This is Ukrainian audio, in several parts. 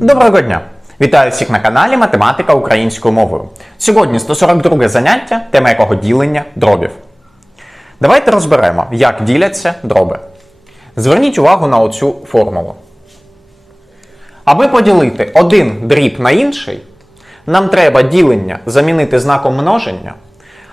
Доброго дня! Вітаю всіх на каналі Математика українською мовою. Сьогодні 142 заняття, тема якого ділення дробів. Давайте розберемо, як діляться дроби. Зверніть увагу на оцю формулу. Аби поділити один дріб на інший, нам треба ділення замінити знаком множення,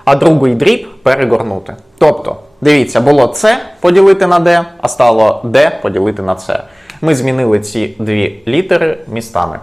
а другий дріб перегорнути. Тобто, дивіться, було С поділити на D, а стало D поділити на С. Ми змінили ці дві літери містами.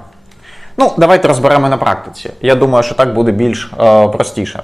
Ну, давайте розберемо на практиці. Я думаю, що так буде більш е, простіше.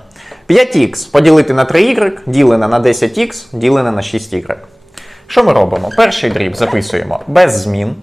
5х поділити на 3y, ділене на 10х, ділене на 6y. Що ми робимо? Перший дріб записуємо без змін.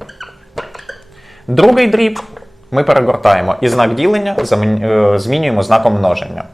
Другий дріб ми перегортаємо і знак ділення е, змінюємо знаком множення.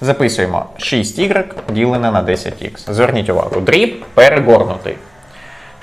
Записуємо 6y ділене на 10х. Зверніть увагу, дріб перегорнутий.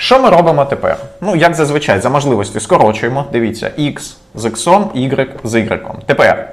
Що ми робимо тепер? Ну, як зазвичай, за можливості скорочуємо. Дивіться, x з x, y з y. Тепер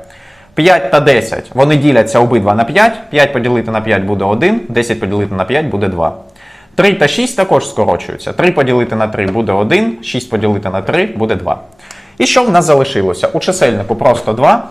5 та 10 вони діляться обидва на 5. 5 поділити на 5 буде 1, 10 поділити на 5 буде 2. 3 та 6 також скорочуються. 3 поділити на 3 буде 1, 6 поділити на 3 буде 2. І що в нас залишилося? У чисельнику просто 2,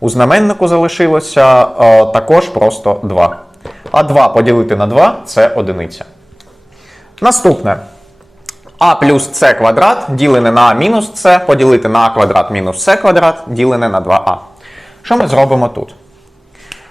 у знаменнику залишилося е, також просто 2. А 2 поділити на 2 це одиниця. Наступне. А плюс С квадрат ділене на А мінус С, поділити на А квадрат мінус С квадрат, ділене на 2А. Що ми зробимо тут?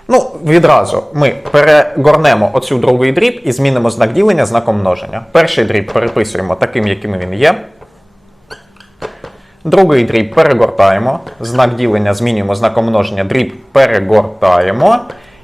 Ну, відразу ми перегорнемо оцю другий дріб і змінимо знак ділення знаком множення. Перший дріб переписуємо таким, яким він є. Другий дріб перегортаємо. Знак ділення змінюємо знаком множення, дріб перегортаємо.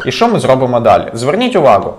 І що ми зробимо далі? Зверніть увагу.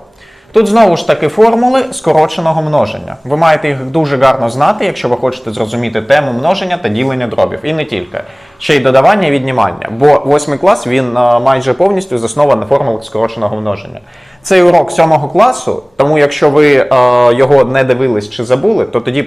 Тут знову ж таки формули скороченого множення. Ви маєте їх дуже гарно знати, якщо ви хочете зрозуміти тему множення та ділення дробів. І не тільки. Ще й додавання і віднімання. Бо восьмий клас він е, майже повністю заснований на формулах скороченого множення. Цей урок сьомого класу, тому якщо ви е, його не дивились чи забули, то тоді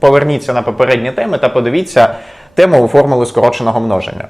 поверніться на попередні теми та подивіться тему у формули скороченого множення.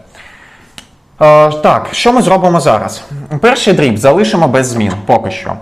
Е, так, що ми зробимо зараз? Перший дріб залишимо без змін поки що.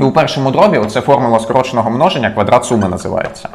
І у першому дробі це формула скороченого множення, квадрат суми називається.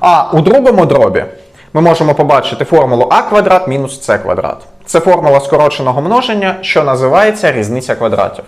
А у другому дробі ми можемо побачити формулу а квадрат мінус с квадрат. Це формула скороченого множення, що називається різниця квадратів.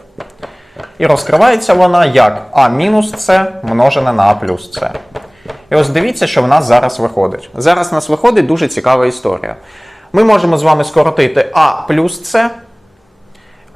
І розкривається вона як а мінус с множене на а плюс с. І ось дивіться, що в нас зараз виходить. Зараз в нас виходить дуже цікава історія. Ми можемо з вами скоротити а плюс с,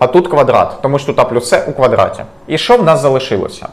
а тут квадрат, тому що тут а плюс с у квадраті. І що в нас залишилося?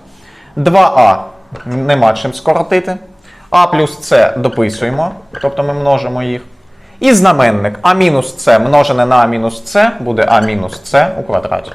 2а нема чим скоротити. А плюс С дописуємо, тобто ми множимо їх. І знаменник А мінус С множене на А мінус С буде А мінус С у квадраті.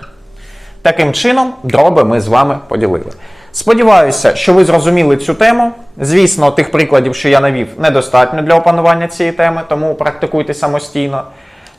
Таким чином, дроби ми з вами поділили. Сподіваюся, що ви зрозуміли цю тему. Звісно, тих прикладів, що я навів, недостатньо для опанування цієї теми, тому практикуйте самостійно.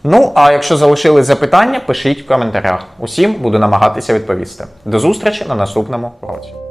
Ну, а якщо залишились запитання, пишіть в коментарях. Усім буду намагатися відповісти. До зустрічі на наступному уроці.